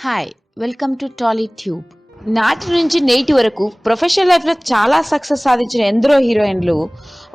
Hi welcome to Tolly tube నాటి నుంచి నేటి వరకు ప్రొఫెషనల్ లైఫ్లో చాలా సక్సెస్ సాధించిన ఎందరో హీరోయిన్లు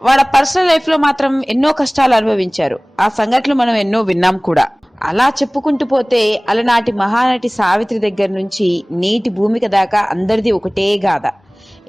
వాళ్ళ పర్సనల్ లైఫ్లో మాత్రం ఎన్నో కష్టాలు అనుభవించారు. ఆ సంఘటనలు మనం ఎన్నో విన్నాం కూడా. అలా చెప్పుకుంటూ పోతే అలనాటి మహానటి సావిత్రి దగ్గర నుంచి నేటి భూమిక దాకా అందరిది ఒకటే గాథ.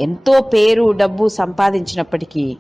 ఎంతో పేరు డబ్బు సంపాదించినప్పటికీ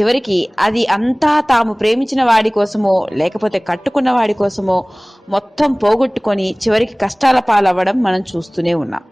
చివరికి అది అంతా తాము ప్రేమించిన వాడి కోసమో లేకపోతే కట్టుకున్న వాడి కోసమో మొత్తం పోగొట్టుకొని చివరికి కష్టాల పాలవ్వడం మనం చూస్తూనే ఉన్నాం.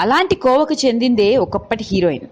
అలాంటి కోవకు చెందిందే ఒకప్పటి హీరోయిన్.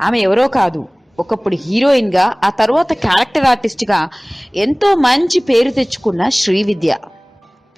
ఆమె ఎవరో కాదు ఒకప్పుడు హీరోయిన్గా ఆ తర్వాత క్యారెక్టర్ ఆర్టిస్ట్గా ఎంతో మంచి పేరు తెచ్చుకున్న శ్రీవిద్య.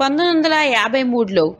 పంతొమ్మిది వందల యాభై మూడులో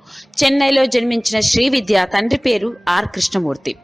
చెన్నైలో జన్మించిన శ్రీవిద్య తండ్రి పేరు ఆర్ కృష్ణమూర్తి.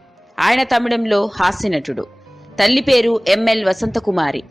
ఆయన తమిళంలో హాస్యనటుడు. తల్లి పేరు ఎంఎల్ వసంతకుమారి.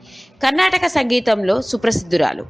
కర్ణాటక సంగీతంలో సుప్రసిద్ధురాలు.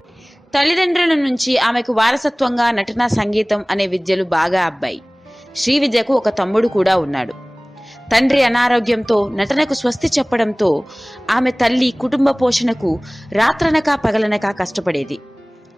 తల్లిదండ్రుల నుంచి ఆమెకు వారసత్వంగా నటన సంగీతం అనే విద్యలు బాగా అబ్బాయి. శ్రీ విద్యకు ఒక తమ్ముడు కూడా ఉన్నాడు. తండ్రి అనారోగ్యంతో నటనకు స్వస్తి చెప్పడంతో ఆమె తల్లి కుటుంబ పోషణకు రాత్రనక పగలనక కష్టపడేది.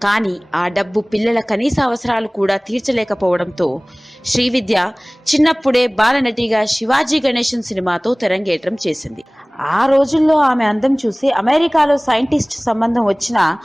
కానీ ఆ డబ్బు పిల్లల కనీస అవసరాలు కూడా తీర్చలేకపోవడంతో శ్రీవిద్య చిన్నప్పుడే బాలనటిగా శివాజీ గణేశన్ సినిమాతో తెరంగేట్రం చేసింది. ఆ రోజుల్లో ఆమె అందం చూసి అమెరికాలో సైంటిస్ట్ సంబంధం వచ్చినా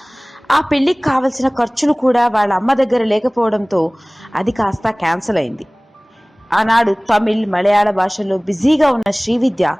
ఆ పెళ్ళికి కావలసిన ఖర్చులు కూడా వాళ్ళ అమ్మ దగ్గర లేకపోవడంతో అది కాస్త క్యాన్సిల్ అయింది. ఆనాడు తమిళ్ మలయాళ భాషల్లో బిజీగా ఉన్న శ్రీవిద్య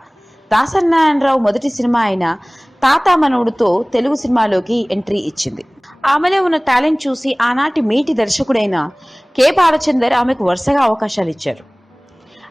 దాసనారాయణరావు మొదటి సినిమా అయిన తాత మనవుడితో తెలుగు సినిమాలోకి ఎంట్రీ ఇచ్చింది. ఆమెలో ఉన్న టాలెంట్ చూసి ఆనాటి మేటి దర్శకుడైన కె. బాలచందర్ ఆమెకు వరుసగా అవకాశాలు ఇచ్చారు.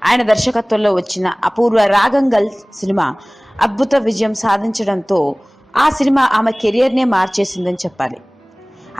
ఆయన దర్శకత్వంలో వచ్చిన అపూర్వ రాగంగల్ సినిమా అద్భుత విజయం సాధించడంతో ఆ సినిమా ఆమె కెరియర్నే మార్చేసిందని చెప్పాలి.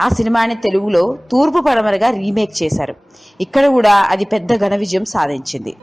ఆ సినిమాని తెలుగులో తూర్పు పడమరగా రీమేక్ చేశారు. ఇక్కడ కూడా అది పెద్ద ఘన విజయం సాధించింది.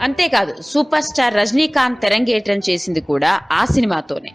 అంతేకాదు సూపర్ స్టార్ రజనీకాంత్ తెరంగేట్రం చేసింది కూడా ఆ సినిమాతోనే.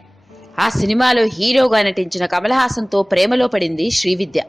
ఆ సినిమాలో హీరోగా నటించిన కమల్ హాసన్తో ప్రేమలో పడింది శ్రీవిద్య.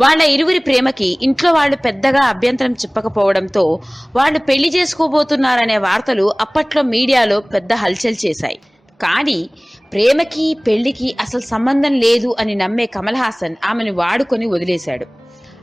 వాళ్ళ ఇరువురి ప్రేమకి ఇంట్లో వాళ్ళు పెద్దగా అభ్యంతరం చెప్పకపోవడంతో వాళ్ళు పెళ్ళి చేసుకోబోతున్నారనే వార్తలు అప్పట్లో మీడియాలో పెద్ద హల్చల్ చేశాయి. కానీ ప్రేమకి పెళ్ళికి అసలు సంబంధం లేదు అని నమ్మే కమల్ హాసన్ ఆమెను వాడుకొని వదిలేశాడు.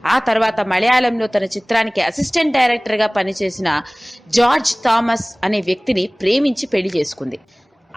ఆ తర్వాత మలయాళంలో తన చిత్రానికి అసిస్టెంట్ డైరెక్టర్గా పనిచేసిన జార్జ్ థామస్ అనే వ్యక్తిని ప్రేమించి పెళ్ళి చేసుకుంది.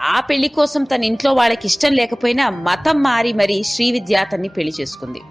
ఆ పెళ్ళి కోసం తన ఇంట్లో వాళ్ళకి ఇష్టం లేకపోయినా మతం మారి మరీ శ్రీవిద్య అతన్ని పెళ్ళి చేసుకుంది.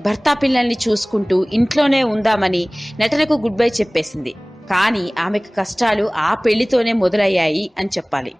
భర్త పిల్లల్ని చూసుకుంటూ ఇంట్లోనే ఉందామని నటనకు గుడ్ బై చెప్పేసింది. కానీ ఆమెకు కష్టాలు ఆ పెళ్ళితోనే మొదలయ్యాయి అని చెప్పాలి.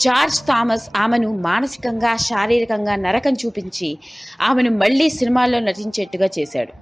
జార్జ్ థామస్ ఆమెను మానసికంగా శారీరకంగా నరకం చూపించి ఆమెను మళ్ళీ సినిమాల్లో నటించేట్టుగా చేశాడు.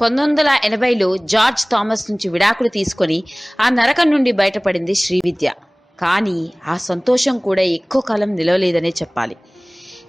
పంతొమ్మిది వందల ఎనభైలో జార్జ్ థామస్ నుంచి విడాకులు తీసుకొని ఆ నరకం నుండి బయటపడింది శ్రీవిద్య. కానీ ఆ సంతోషం కూడా ఎక్కువ కాలం నిలవలేదనే చెప్పాలి.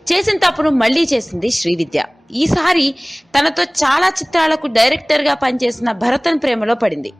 చేసిన తప్పును మళ్ళీ చేసింది శ్రీవిద్య. ఈసారి తనతో చాలా చిత్రాలకు డైరెక్టర్గా పనిచేసిన భరతన్ ప్రేమలో పడింది.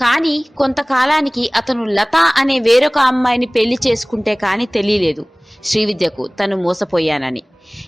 కానీ కొంతకాలానికి అతను లత అనే వేరొక అమ్మాయిని పెళ్ళి చేసుకుంటే కానీ తెలియలేదు శ్రీవిద్యకు తను మోసపోయానని.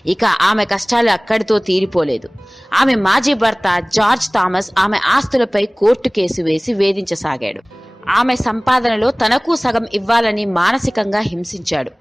ఇక ఆమె కష్టాలు అక్కడితో తీరిపోలేదు. ఆమె మాజీ భర్త జార్జ్ థామస్ ఆమె ఆస్తులపై కోర్టు కేసు వేసి వేధించసాగాడు. ఆమె సంపాదనలో తనకు సగం ఇవ్వాలని మానసికంగా హింసించాడు.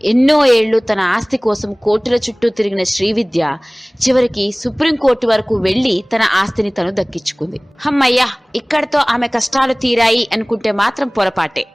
ఎన్నో ఏళ్ళు తన ఆస్తి కోసం కోర్టుల చుట్టూ తిరిగిన శ్రీవిద్య చివరికి సుప్రీంకోర్టు వరకు వెళ్ళి తన ఆస్తిని తను దక్కించుకుంది. హమ్మయ్యా ఇక్కడతో ఆమె కష్టాలు తీరాయి అనుకుంటే మాత్రం పొరపాటే.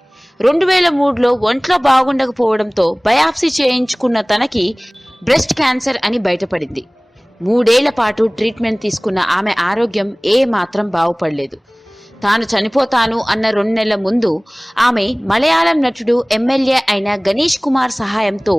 రెండు వేల మూడులో ఒంట్లో బాగుండకపోవడంతో బయాప్సీ చేయించుకున్న తనకి బ్రెస్ట్ క్యాన్సర్ అని బయటపడింది. మూడేళ్ళ పాటు ట్రీట్మెంట్ తీసుకున్న ఆమె ఆరోగ్యం ఏ మాత్రం బాగుపడలేదు. తాను చనిపోతాను అన్న రెండు నెలల ముందు ఆమె మలయాళం నటుడు ఎమ్మెల్యే అయిన గణేష్ కుమార్ సహాయంతో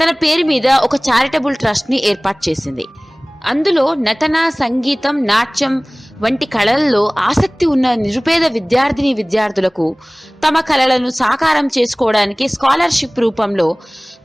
తన పేరు మీద ఒక చారిటబుల్ ట్రస్ట్ని ఏర్పాటు చేసింది. అందులో నటన సంగీతం నాట్యం వంటి కళల్లో ఆసక్తి ఉన్న నిరుపేద విద్యార్థిని విద్యార్థులకు తమ కళలను సాకారం చేసుకోవడానికి స్కాలర్షిప్ రూపంలో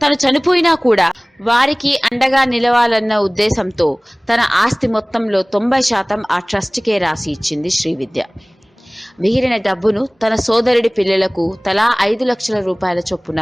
తను చనిపోయినా కూడా వారికి అండగా నిలవాలన్న ఉద్దేశంతో తన ఆస్తి మొత్తంలో తొంభై శాతం ఆ ట్రస్ట్కే రాసి ఇచ్చింది శ్రీవిద్య. మిగిలిన డబ్బును తన సోదరుడి పిల్లలకు తలా ఐదు లక్షల రూపాయల చొప్పున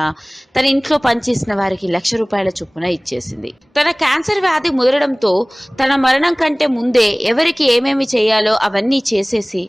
తన ఇంట్లో పనిచేసిన వారికి లక్ష రూపాయల చొప్పున ఇచ్చేసింది. తన క్యాన్సర్ వ్యాధి ముదరడంతో తన మరణం కంటే ముందే ఎవరికి ఏమేమి చేయాలో అవన్నీ చేసేసి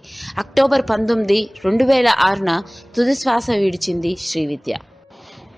అక్టోబర్ పంతొమ్మిది రెండు వేల ఆరున తుది శ్వాస విడిచింది శ్రీవిద్య.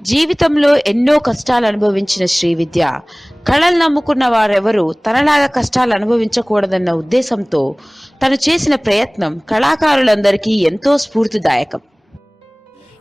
జీవితంలో ఎన్నో కష్టాలు అనుభవించిన శ్రీవిద్య కళలు నమ్ముకున్న వారెవరూ తనలాగా కష్టాలు అనుభవించకూడదన్న ఉద్దేశంతో తను చేసిన ప్రయత్నం కళాకారులందరికీ ఎంతో స్ఫూర్తిదాయకం.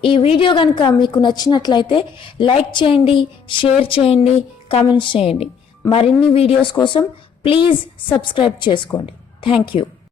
ఈ వీడియో కనుక మీకు నచ్చినట్లయితే లైక్ చేయండి షేర్ చేయండి కామెంట్స్ చేయండి. మరిన్ని వీడియోస్ కోసం ప్లీజ్ సబ్స్క్రైబ్ చేసుకోండి. Thank you.